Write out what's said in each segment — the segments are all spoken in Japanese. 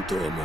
ントーマ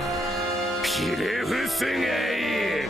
ひれ伏せがいい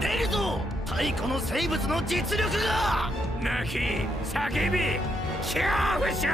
出るぞ太古の生物の実力が。泣き叫び恐怖しろ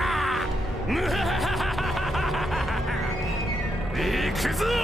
行くぞ。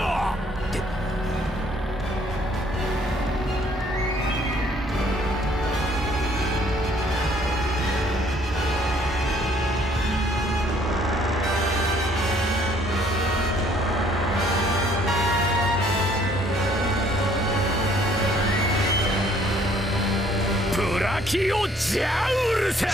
ブラキオジャウルサ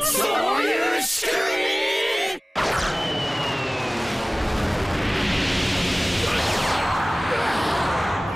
そういう仕組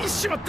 みしまっ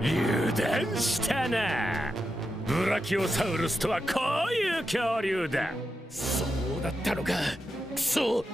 油断したな。ブラキオサウルスとはこういう恐竜だ。そうだったのか。クソ。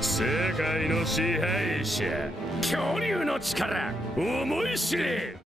世界の支配者。恐竜の力。思い知れ。